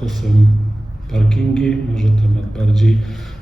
to są parkingi, może temat bardziej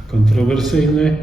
kontrowersyjny,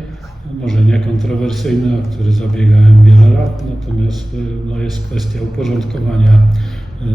może nie kontrowersyjny, o który zabiegałem wiele lat, natomiast y, no, jest kwestia uporządkowania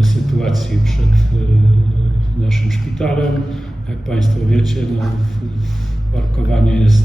y, sytuacji przed y, naszym szpitalem. Jak Państwo wiecie, no, parkowanie jest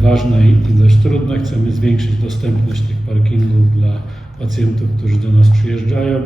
ważne i dość trudne. Chcemy zwiększyć dostępność tych parkingów dla pacjentów, którzy do nas przyjeżdżają.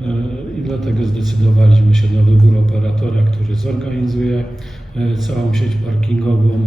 E, I dlatego zdecydowaliśmy się na wybór operatora, który zorganizuje e, całą sieć parkingową. E,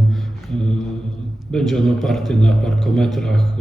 Będzie on oparty na parkometrach,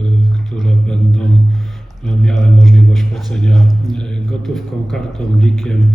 które będą miały możliwość płacenia gotówką, kartą, blikiem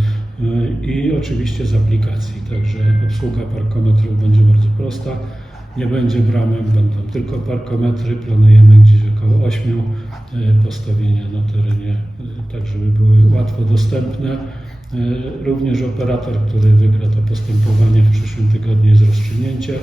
i oczywiście z aplikacji. Także obsługa parkometrów będzie bardzo prosta. Nie będzie bramek, będą tylko parkometry. Planujemy gdzieś około 8 postawienia na terenie, e, tak żeby były łatwo dostępne. E, Również operator, który wygra to postępowanie w przyszłym tygodniu jest rozstrzygnięcie.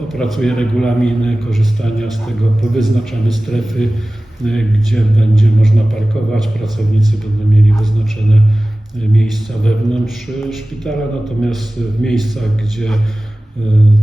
Opracuje regulaminy korzystania z tego, wyznaczamy strefy, gdzie będzie można parkować. Pracownicy będą mieli wyznaczone miejsca wewnątrz szpitala, natomiast w miejscach, gdzie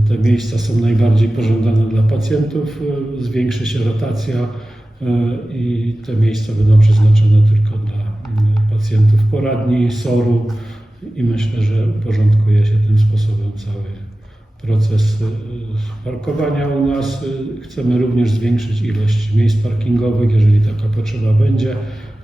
te miejsca są najbardziej pożądane dla pacjentów, zwiększy się rotacja i te miejsca będą przeznaczone tylko dla mm, pacjentów poradni, SOR-u i myślę, że uporządkuje się tym sposobem cały proces e, parkowania u nas. E, Chcemy również zwiększyć ilość miejsc parkingowych, jeżeli taka potrzeba będzie.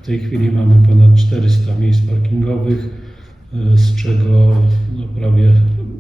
W tej chwili mamy ponad 400 miejsc parkingowych, e, z czego no, prawie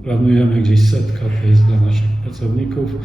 planujemy gdzieś setka, to jest dla naszych pracowników, e,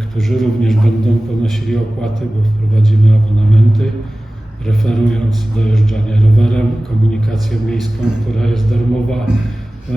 którzy również będą ponosili opłaty, bo wprowadzimy abonamenty, preferując dojeżdżanie rowerem, komunikacją miejską, która jest darmowa. E,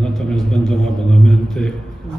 Natomiast będą abonamenty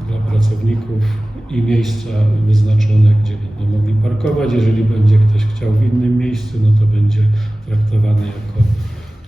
dla pracowników i miejsca wyznaczone, gdzie będą mogli parkować. Jeżeli będzie ktoś chciał w innym miejscu, no to będzie traktowany jako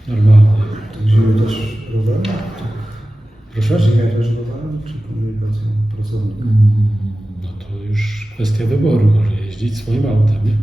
normalny. Zimy też rowerem? Proszę? Zimy też rowerem, czy komunikacją pracownika? Mm, No to już kwestia wyboru. Może jeździć swoim autem, nie?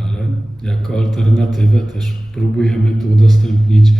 ale jako alternatywę też próbujemy tu udostępnić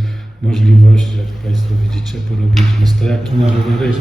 możliwość, jak Państwo widzicie, porobiliśmy stojaki na rowery.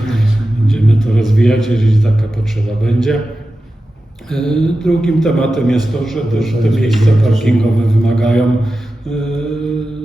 Będziemy to rozwijać, jeżeli taka potrzeba będzie. E, Drugim tematem jest to, że też te miejsca parkingowe wymagają e,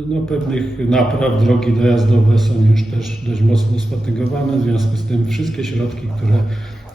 no, pewnych napraw. Drogi dojazdowe są już też dość mocno spatygowane, w związku z tym wszystkie środki, które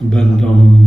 będą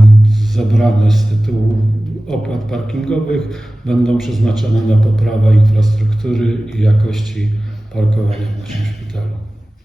zebrane z tytułu opłat parkingowych będą przeznaczone na poprawę infrastruktury i jakości parkowania w naszym szpitalu.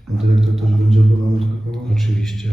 A dyrektor też będzie abonament kupował? Oczywiście.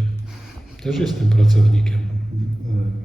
Też jestem pracownikiem.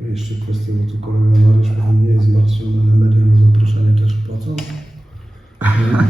E, Jeszcze kwestia, bo tu kolega Mariusz nie jest zmartwiony, ale medium zaproszenie też płacą?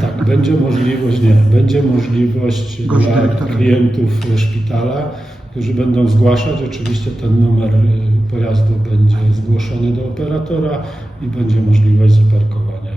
Tak, będzie możliwość, nie, będzie możliwość Gość dla dyrektora. klientów szpitala, którzy będą zgłaszać. Oczywiście ten numer y, pojazdu będzie zgłoszony do operatora i będzie możliwość zaparkowania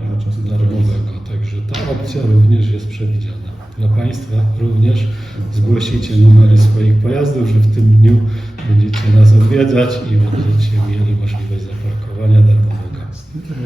darmowego. Także ta opcja również jest przewidziana. Dla Państwa również zgłosicie numery swoich pojazdów, że w tym dniu będziecie nas odwiedzać i będziecie mieli możliwość zaparkowania darmowego.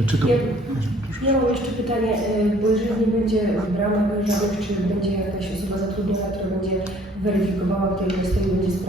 E, Czy to... Ja, ja mam jeszcze pytanie, y, bo jeżeli nie będzie w ramach czy będzie jakaś osoba zatrudniona, która będzie weryfikowała, kto jest, to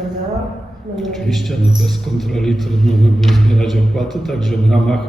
sprawdzała? No. Oczywiście no bez kontroli trudno by było zbierać opłaty, także w ramach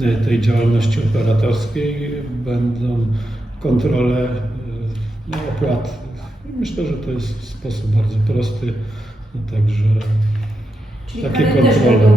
e, tej działalności operatorskiej będą kontrole e, no, opłat. Myślę, że to jest sposób bardzo prosty, no, także Czyli takie kontrole,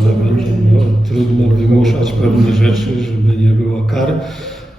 ale będzie no, trudno wymuszać pewne rzeczy, żeby nie było kar.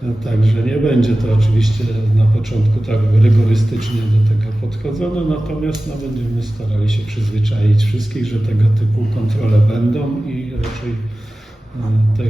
No, Także nie będzie to oczywiście na początku tak rygorystycznie do tego podchodzono, natomiast no, będziemy starali się przyzwyczaić wszystkich, że tego typu kontrole będą i raczej e, te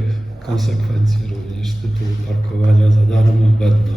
konsekwencje również z tytułu parkowania za darmo będą.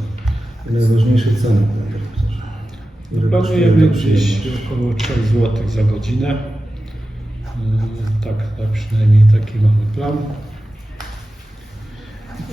Najważniejsze ceny, panie dyrektorze. Planujemy gdzieś około 3 zł za godzinę. E, Tak, tak przynajmniej taki mamy plan.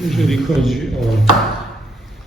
Jeżeli chodzi o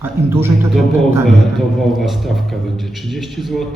A im dłużej, to dobowe, taniej. dobowa stawka będzie 30 zł,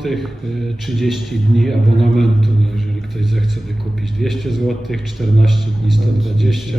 30 dni abonamentu, no jeżeli ktoś zechce wykupić 200 zł, 14 dni 120,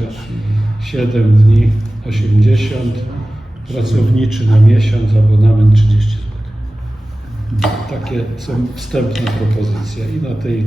7 dni 80, pracowniczy na miesiąc abonament 30 zł. Takie są wstępne propozycje i na tej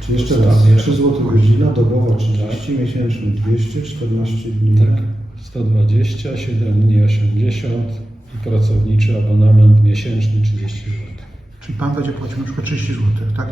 Czy jeszcze raz, podstawie- 3 zł godzina, dobowo 30, miesięczny 200, 14 dni. Tak, 120, 7 dni 80 i pracowniczy abonament miesięczny 30 zł. Czyli pan będzie płacił na przykład 30 zł, tak?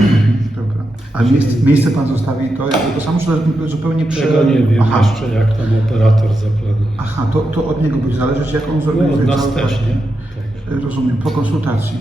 Dobra. A miejsce, miejsce pan zostawi to to samo, czy zupełnie przy... Czego nie wiem Aha. jeszcze, jak tam operator zaplanuje. Aha, to, to od niego będzie zależeć, jak on No, zorganizuje od nas też, nie? Tak. Rozumiem, po konsultacji.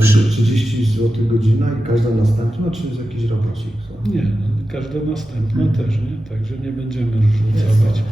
Przy, 30 zł godzina i każda następna, czy jest jakiś raporcik? Nie, no, każda następna też, nie? Także nie będziemy różnicować.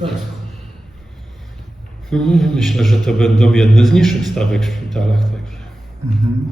Tak. Mhm, Myślę, że to będą jedne z niższych stawek w szpitalach. Także. mhm.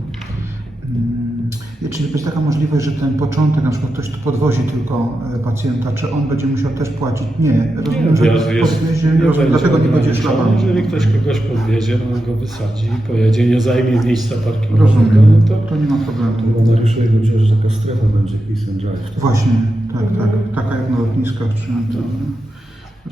Czyli jest taka możliwość, że ten początek, na przykład ktoś tu podwozi tylko e, pacjenta, czy on będzie musiał też płacić? Nie, rozumiem, że Wjazd jest- podwiezie, nie rozumiem, będzie dlatego nie będzie szlabanu. Jeżeli ktoś kogoś podwiezie, no on go wysadzi i pojedzie, nie zajmie miejsca parkingowego, Rozumiem, no to to nie ma problemu. To Mariuszu, jak będzie, że taka strefa będzie Kiss and Drive. to- Właśnie, tak, tak. Taka jak na lotniskach, czy to,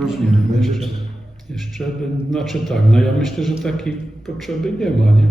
Rozumiem. jeszcze, jeszcze bym- znaczy tak, no ja myślę, że takiej potrzeby nie ma, nie?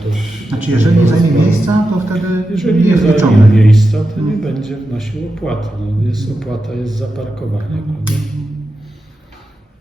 Ktoś... Znaczy, jeżeli nie zajmie miejsca, to wtedy Jeżeli nie jest zajmie miejsca, to nie będzie wnosił opłaty. No, jest opłata jest za parkowanie.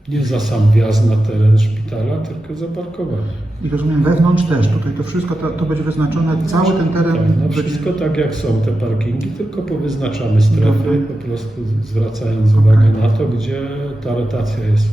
Nie za sam wjazd na teren szpitala, tylko za parkowanie. I rozumiem, wewnątrz też, tutaj to wszystko to, to będzie wyznaczone, cały ten teren Tak, no będzie... wszystko tak jak są te parkingi, tylko powyznaczamy strefy, Dobra. po prostu zwracając uwagę na to, gdzie ta rotacja jest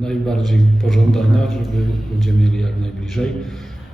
najbardziej pożądana, żeby ludzie mieli jak najbliżej,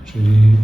czyli,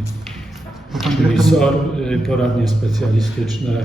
dyrektor- SOR, y, poradnie specjalistyczne.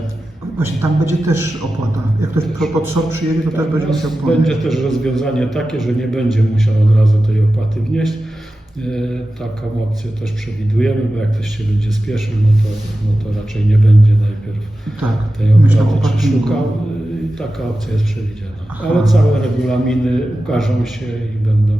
Właśnie tam będzie też opłata. Jak ktoś po- pod SOR przyjedzie, to też będzie musiał ponieść. Będzie też rozwiązanie takie, że nie będzie musiał od razu tej opłaty wnieść. E, Taką opcję też przewidujemy, bo jak ktoś się będzie spieszył, no to, no to raczej nie będzie najpierw Tak, tej opłaty czy szukał. I taka opcja jest przewidziana. Aha. Ale całe regulaminy ukażą się i będą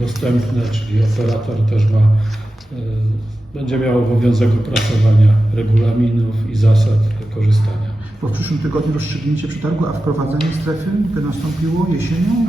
dostępne, czyli operator też ma, e, będzie miał obowiązek opracowania regulaminów i zasad korzystania. Bo w przyszłym tygodniu rozstrzygnięcie przetargu, a wprowadzenie strefy by nastąpiło jesienią?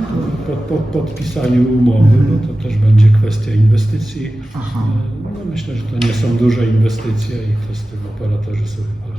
Po, po podpisaniu umowy, no to też będzie kwestia inwestycji. Aha. No myślę, że to nie są duże inwestycje i to z tym operatorzy sobie poradzą.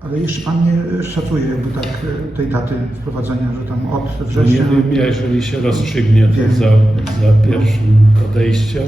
Ale jeszcze Pan nie szacuje jakby tak e, tej daty wprowadzenia, że tam od No nie września... wiem, jeżeli się rozstrzygnie to za, za pierwszym podejściem,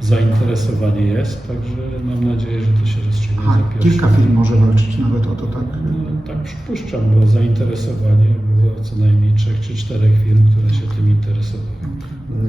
zainteresowanie jest, także mam nadzieję, że to się rozstrzygnie za pierwszym. kilka firm może walczyć nawet o to, tak? No, tak przypuszczam, bo zainteresowanie było co najmniej trzech czy czterech firm, które się tym interesowały.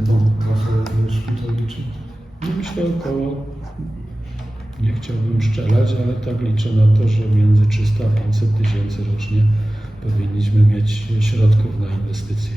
No. No myślę około, nie chciałbym szczelać, ale tak liczę na to, że między 300 a 500 tysięcy rocznie powinniśmy mieć środków na inwestycje.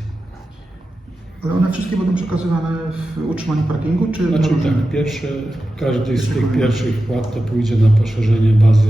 Ale one wszystkie będą przekazywane w utrzymaniu parkingu, czy... Znaczy tak, pierwsze, każdy z tych pierwszych wpłat to pójdzie na poszerzenie bazy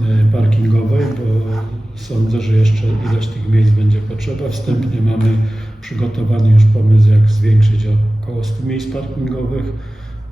e, parkingowej, bo sądzę, że jeszcze ileś tych miejsc będzie potrzeba. Wstępnie mamy przygotowany już pomysł, jak zwiększyć około 100 miejsc parkingowych.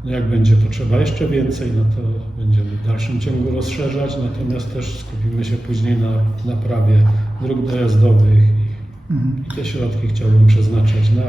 No jak będzie potrzeba jeszcze więcej, no to będziemy w dalszym ciągu rozszerzać, natomiast też skupimy się później na naprawie dróg dojazdowych i Mhm. i te środki chciałbym przeznaczać na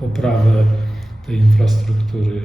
poprawę tej infrastruktury.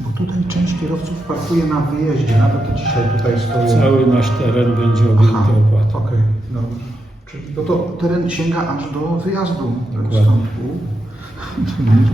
Bo tutaj część kierowców parkuje na wyjeździe, nawet dzisiaj tutaj stoją. Cały nasz teren będzie objęty opłatą. okej, dobrze. Czyli no to teren sięga aż do wyjazdu Dokładnie. stąd.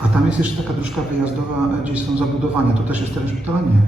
A tam jest jeszcze taka dróżka wyjazdowa, gdzie są zabudowania. To też jest teren szpitala? Nie.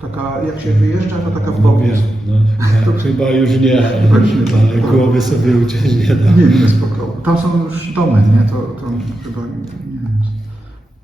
Taka, jak się wyjeżdża, to taka w Mówię, jest. no, chyba, chyba już nie, Chyba już nie, ale tak. głowy sobie uciec nie da. Nie, nie, spoko. Tam są już domy, nie? To, to chyba, nie wiem.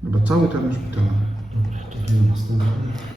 Chyba cały teren szpitala. To nie następny.